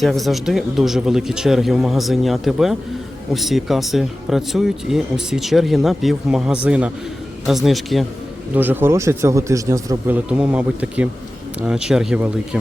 Як завжди, дуже великі черги в магазині АТБ. Усі каси працюють і усі черги на півмагазина. А знижки дуже хороші цього тижня зробили, тому, мабуть, такі е, черги великі.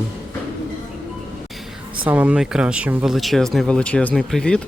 Самим найкращим величезний величезний привіт.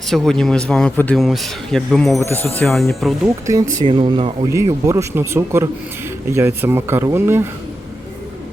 Сьогодні ми з вами подивимось, як би мовити, соціальні продукти, ціну на олію, борошно, цукор, яйця, макарони.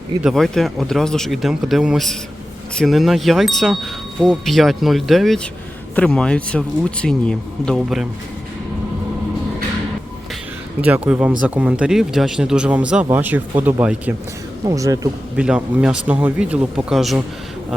І давайте одразу ж ідемо подивимось ціни на яйця по 5,09 тримаються у ціні. Добре. Дякую вам за коментарі. Вдячний дуже вам за ваші вподобайки. Ну, вже тут біля м'ясного відділу покажу е,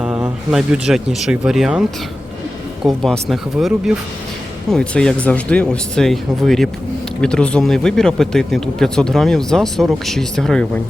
найбюджетніший варіант ковбасних виробів. Ну і це, як завжди, ось цей виріб від розумний вибір апетитний. Тут 500 грамів за 46 гривень.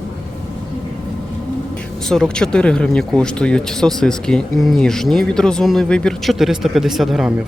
44 гривні коштують сосиски ніжні від розумний вибір 450 грамів.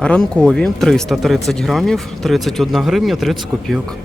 Ранкові 330 грамів 31 гривня 30 копійок.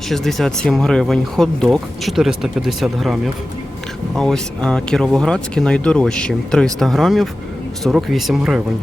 67 гривень хот-дог 450 грамів. А ось кіровоградські найдорожчі 300 грамів 48 гривень.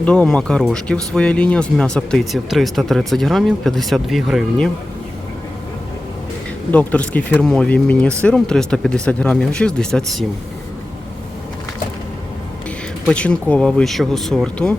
До макарошків своя лінія з м'яса птиці 330 грамів 52 гривні. Докторські фірмові міні-сиром 350 грамів 67. Печінкова вищого сорту.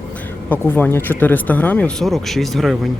Пакування 400 грамів 46 гривень.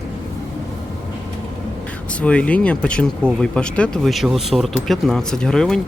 Своєлінія печінковий паштет вищого сорту 15 гривень.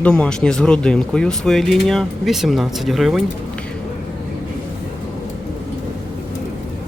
Домашній з грудинкою своєлінія 18 гривень.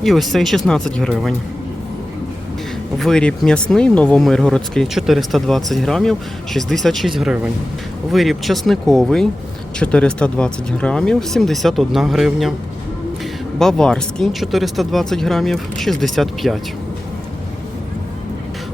І ось цей 16 гривень. Виріб м'ясний новомиргородський 420 грамів 66 гривень. Виріб часниковий 420 грамів 71 гривня. Баварський 420 грамів 65.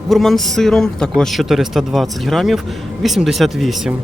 Гурман з сиром також 420 грамів 88.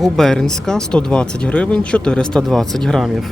Губернська 120 гривень 420 грамів.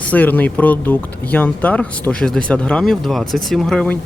Сирний продукт Янтар 160 грамів 27 гривень.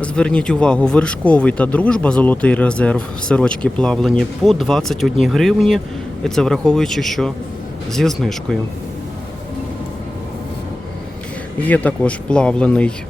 Зверніть увагу, вершковий та дружба золотий резерв сирочки плавлені по 21 гривні. І це враховуючи, що зі знижкою. Є також плавлений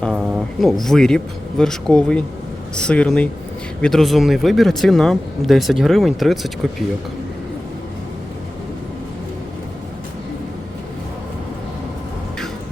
а, ну, виріб вершковий, сирний. Від розумний вибір ціна 10 гривень 30 копійок.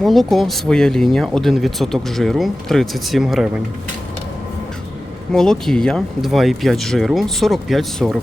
Молоко своя лінія 1% жиру 37 гривень. Молокія 2,5 жиру 45,40.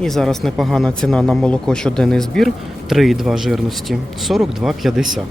І зараз непогана ціна на молоко щоденний збір 3,2 жирності 42,50.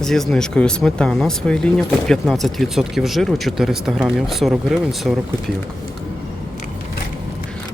Зі знижкою сметана своя лінія тут 15% жиру 400 грамів 40 гривень 40 копійок.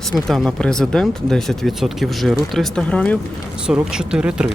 Сметана президент 10% жиру 300 грамів 44,30.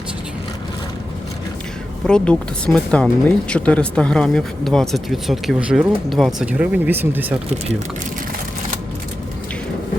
Продукт сметанний 400 грамів 20% жиру 20 гривень 80 копійок.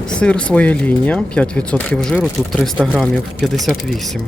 Сир своя лінія 5% жиру, тут 300 грамів 58.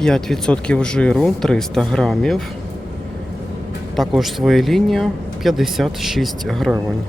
5% жиру 300 грамів. Також своя лінія 56 гривень.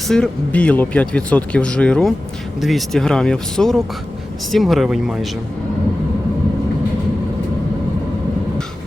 Сир біло 5% жиру, 200 грамів 40, 7 гривень майже.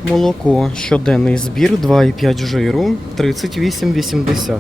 Молоко щоденний збір 2,5 жиру, 38,80.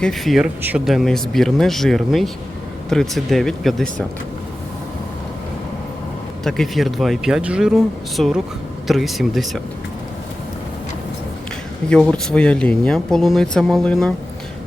Кефір щоденний збір нежирний, 39,50. Та кефір 2,5 жиру, 43,70. Йогурт своя лінія, полуниця малина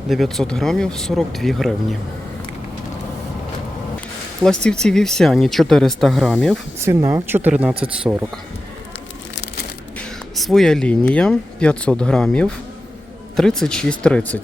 900 грамів 42 гривні. Пластівці вівсяні 400 грамів, ціна 14,40. Своя лінія 500 грамів 36,30.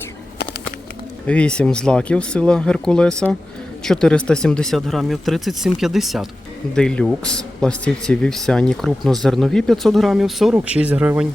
8 злаків сила Геркулеса 470 грамів 37,50. Делюкс. Пластівці вівсяні крупнозернові 500 грамів 46 гривень.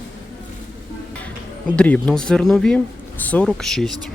Дрібнозернові 46.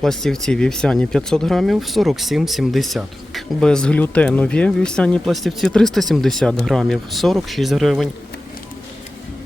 Пластівці вівсяні 500 грамів 47,70. Безглютенові вівсяні пластівці 370 грамів, 46 гривень.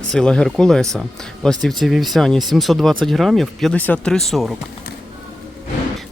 Сила Геркулеса. Пластівці вівсяні 720 грамів, 53,40.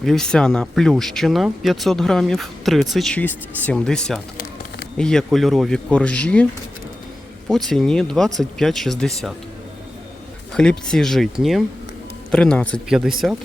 Вівсяна плющина 500 грамів, 36,70. Є кольорові коржі по ціні 25,60. Хлібці житні 13,50.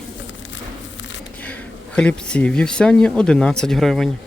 Хлібці вівсяні 11 гривень.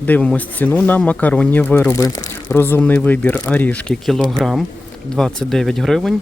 Дивимось ціну на макаронні вироби. Розумний вибір орішки кілограм 29 гривень.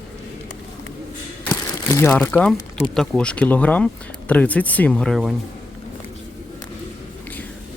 Ярка, тут також кілограм 37 гривень.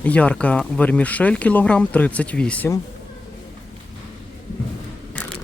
Ярка вермішель кілограм 38.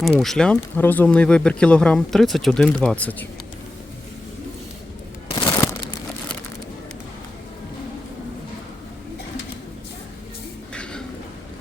Мушля, розумний вибір кілограм 31,20.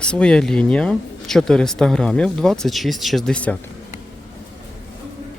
Своя лінія 400 грамів 26,60.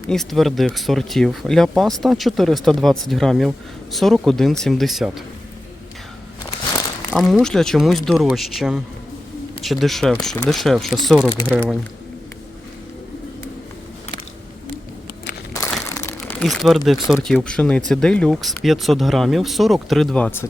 Із твердих сортів ля паста 420 грамів 41,70. А мушля чомусь дорожче. Чи дешевше? Дешевше 40 гривень. Із твердих сортів пшениці делюкс 500 грамів 43,20.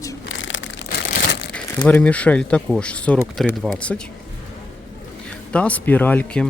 Вермішель також 43,20. Та спіральки.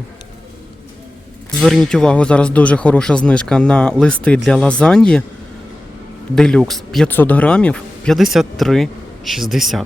Зверніть увагу, зараз дуже хороша знижка на листи для лазаньї. Делюкс 500 грамів 53,60.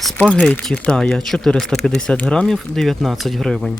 Спагетті тая 450 грамів 19 гривень.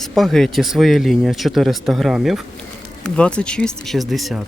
Спагетті своя лінія 400 грамів 26,60.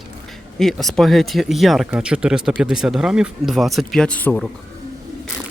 І спагетті ярка 450 грамів 25,40.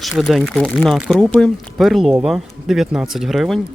Швиденько на крупи. Перлова 19 гривень.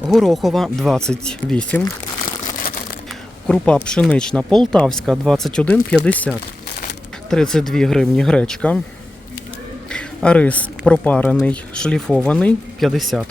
Горохова 28. Крупа пшенична Полтавська 21,50. 32 гривні гречка. Рис пропарений, шліфований 50.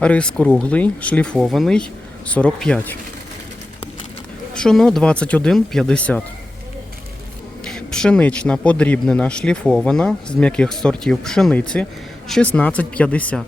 Рис круглий, шліфований 45. Пшоно 21,50. Пшенична подрібнена шліфована з м'яких сортів пшениці 16,50.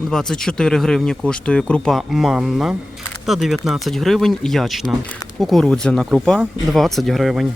24 гривні коштує крупа манна та 19 гривень ячна. Кукурудзяна крупа 20 гривень.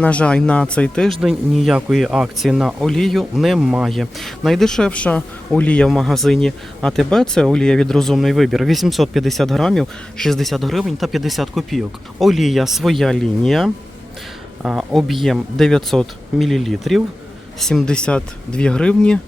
На жаль, на цей тиждень ніякої акції на олію немає. Найдешевша олія в магазині АТБ це олія від розумний вибір 850 грамів, 60 гривень та 50 копійок. Олія своя лінія, об'єм 900 мл, 72 гривні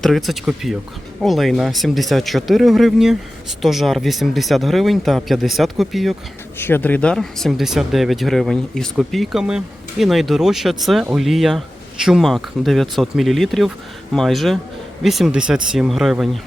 30 копійок. Олейна 74 гривні, стожар 80 гривень та 50 копійок. Щедрий дар 79 гривень із копійками. І найдорожча це олія чумак 900 мл, майже 87 гривень.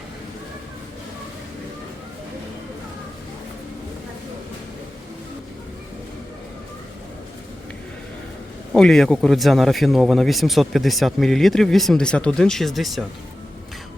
Олія кукурудзяна рафінована 850 мл 81,60.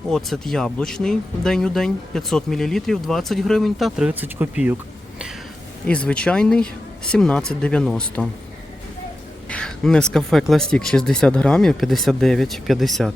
Оцет яблучний день у день 500 мл 20 гривень та 30 копійок. І звичайний 17,90. Нескафе Класік 60 грамів 59,50.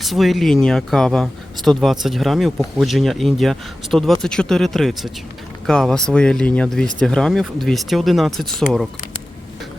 Своя лінія кава 120 грамів, походження Індія 124,30. Кава своя лінія 200 грамів 211,40.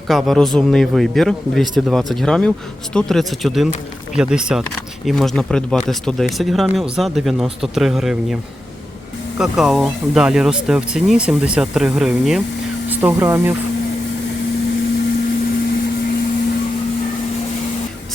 Кава розумний вибір 220 грамів 131,50. І можна придбати 110 грамів за 93 гривні. Какао далі росте в ціні 73 гривні 100 грамів.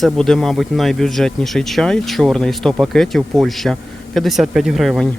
Це буде, мабуть, найбюджетніший чай. Чорний 100 пакетів Польща 55 гривень.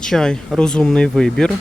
Чай розумний вибір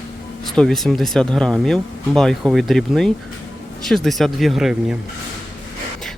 180 грамів. Байховий дрібний 62 гривні.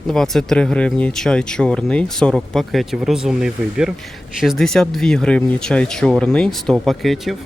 23 гривні чай чорний, 40 пакетів розумний вибір. 62 гривні чай чорний, 100 пакетів.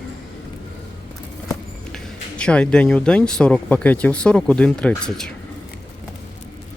Чай день у день, 40 пакетів, 41,30.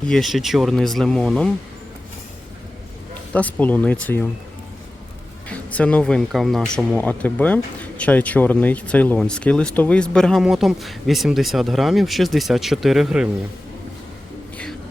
Є ще чорний з лимоном та з полуницею. Це новинка в нашому АТБ. Чай чорний цейлонський листовий з бергамотом 80 грамів 64 гривні.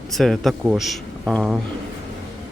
Це також а,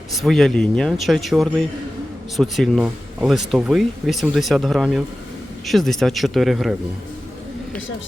своя лінія чай чорний, суцільно листовий 80 грамів 64 гривні.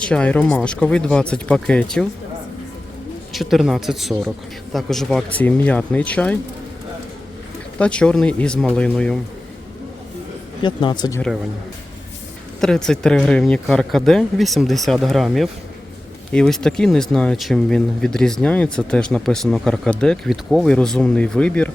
Чай ромашковий 20 пакетів 14,40. Також в акції м'ятний чай та чорний із малиною 15 гривень. 33 гривні каркаде 80 грамів. І ось такий, не знаю, чим він відрізняється. Теж написано каркаде, квітковий, розумний вибір.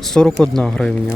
41 гривня.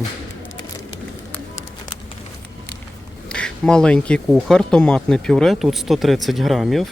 Маленький кухар, томатне пюре, тут 130 грамів.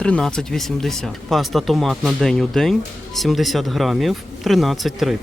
13,80. Паста томатна день у день 70 грамів 13,30.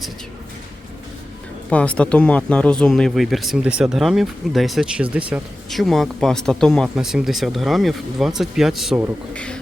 Паста томатна розумний вибір 70 грамів 10,60. Чумак паста томатна 70 грамів 25,40.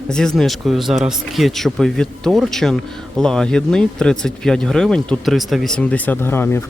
Зі знижкою зараз кетчупи від Торчин лагідний 35 гривень, тут 380 грамів.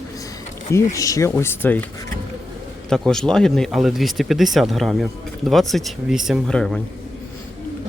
І ще ось цей. Також лагідний, але 250 грамів 28 гривень.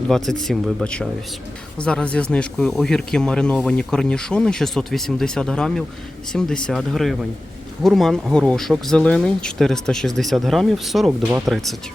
27, вибачаюсь. Зараз зі знижкою огірки мариновані корнішони 680 грамів 70 гривень. Гурман горошок зелений 460 грамів 42,30.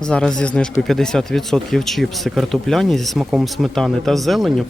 Зараз зі знижкою 50% чіпси картопляні зі смаком сметани та зеленю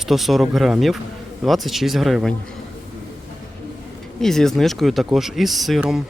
140 грамів 26 гривень. І зі знижкою також із сиром.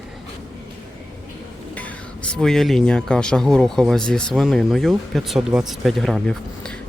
Своя лінія каша горохова зі свининою 525 грамів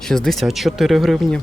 64 гривні.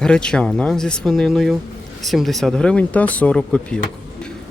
Гречана зі свининою 70 гривень та 40 копійок.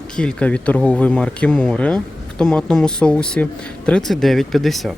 Кілька від торгової марки Море в томатному соусі 39,50.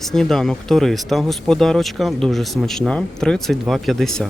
Сніданок туриста господарочка дуже смачна 32,50.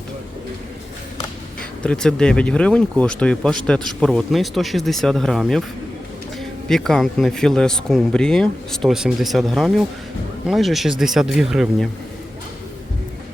39 гривень коштує паштет шпротний 160 грамів. Пікантне філе скумбрії 170 грамів, майже 62 гривні.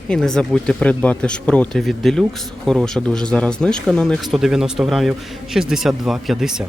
І не забудьте придбати шпроти від Deluxe. Хороша дуже зараз знижка на них 190 грамів 62,50.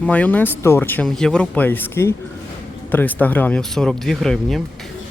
Майонез Торчин європейський 300 грамів 42 гривні.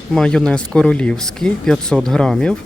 Майонез королівський 500 грамів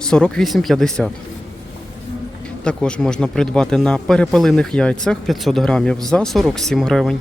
48,50. Також можна придбати на перепелиних яйцях 500 грамів за 47 гривень.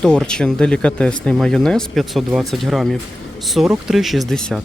Торчин делікатесний майонез 520 грамів 43,60.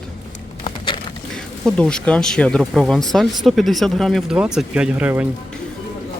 Подушка щедро провансаль 150 грамів 25 гривень.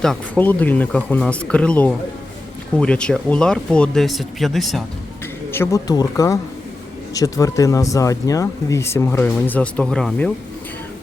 Так, в холодильниках у нас крило куряче улар по 10,50. Чеботурка четвертина задня 8 гривень за 100 грамів.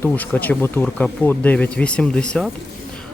Тушка чеботурка по 9,80.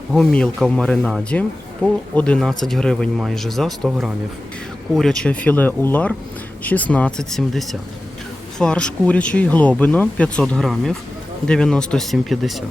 Гомілка в маринаді по 11 гривень майже за 100 грамів. Куряче філе улар 16,70. Фарш курячий глобино 500 грамів 97,50.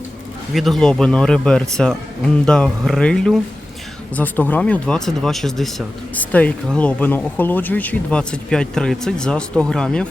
Від глобино реберця да грилю за 100 грамів 22,60. Стейк глобино охолоджуючий 25,30 за 100 грамів.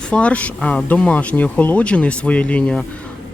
Фарш а домашній охолоджений своя лінія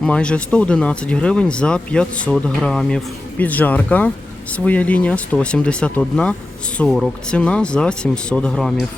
майже 111 гривень за 500 грамів. Піджарка своя лінія 171,40. Ціна за 700 грамів.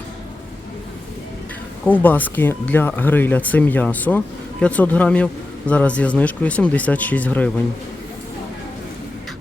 Ковбаски для гриля це м'ясо 500 грамів. Зараз зі знижкою 76 гривень.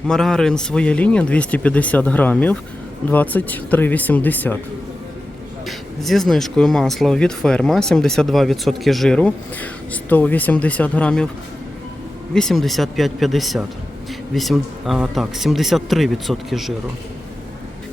Маргарин своя лінія 250 грамів 23,80. Зі знижкою масло від ферма 72% жиру 180 грамів 85,50. 8, а, так, 73% жиру.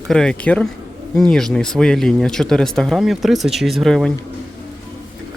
Крекер ніжний своя лінія 400 грамів 36 гривень.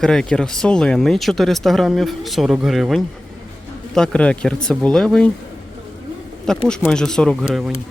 Крекер солений 400 грамів 40 гривень. Та крекер цибулевий також майже 40 гривень.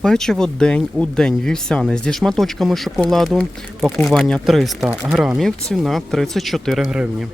Печиво день у день вівсяне зі шматочками шоколаду. Пакування 300 грамів, ціна 34 гривні.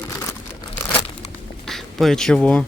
Печиво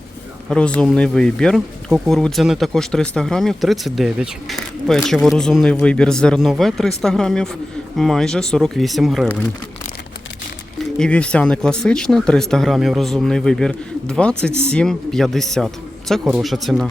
розумний вибір. Кукурудзяне також 300 грамів 39. Печиво розумний вибір зернове 300 грамів, майже 48 гривень. І вівсяне класичне 300 грамів розумний вибір 27,50. Це хороша ціна.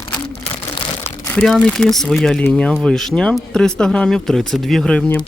Пряники, своя лінія вишня 300 грамів 32 гривні.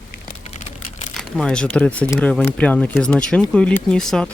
Майже 30 гривень пряники з начинкою літній сад.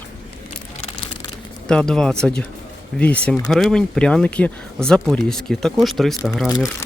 Та 28 гривень пряники запорізькі, також 300 грамів.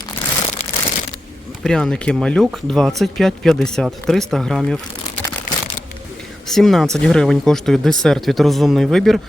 Пряники малюк 25,50 300 грамів. 17 гривень коштує десерт від розумний вибір.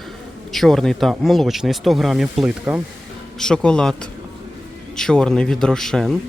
Чорний та молочний 100 грамів плитка. Шоколад чорний від Рошен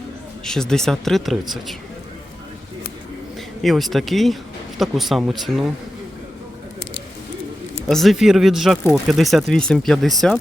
63,30. І ось такий в таку саму ціну. Зефір від Жако 58,50.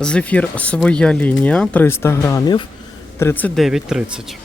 Зефір своя лінія 300 грамів 39,30.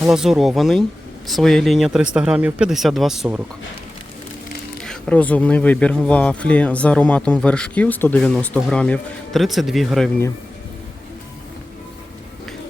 Глазурований своя лінія 300 грамів 52,40. Розумний вибір вафлі з ароматом вершків 190 грамів 32 гривні.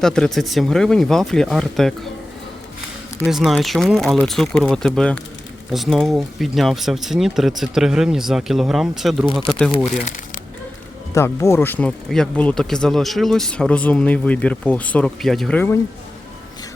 Та 37 гривень вафлі Артек. Не знаю чому, але цукор в АТБ знову піднявся в ціні 33 гривні за кілограм. Це друга категорія. Так, борошно, як було, так і залишилось. Розумний вибір по 45 гривень.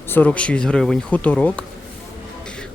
46 гривень хуторок.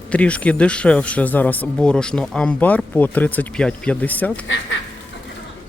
Трішки дешевше зараз борошно амбар по 35,50.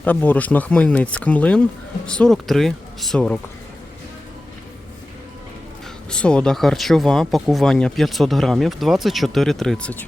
Та борошно Хмельницьк млин 43,40. Сода харчова, пакування 500 грамів 24,30.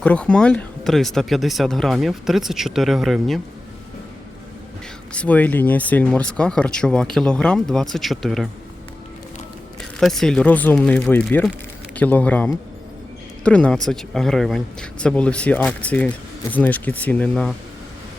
Крохмаль 350 грамів 34 гривні. Своя лінія сіль морська харчова кілограм 24. Та сіль розумний вибір кілограм 13 гривень. Це були всі акції, знижки ціни на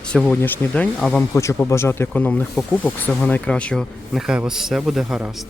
сьогоднішній день. А вам хочу побажати економних покупок. Всього найкращого. Нехай у вас все буде гаразд.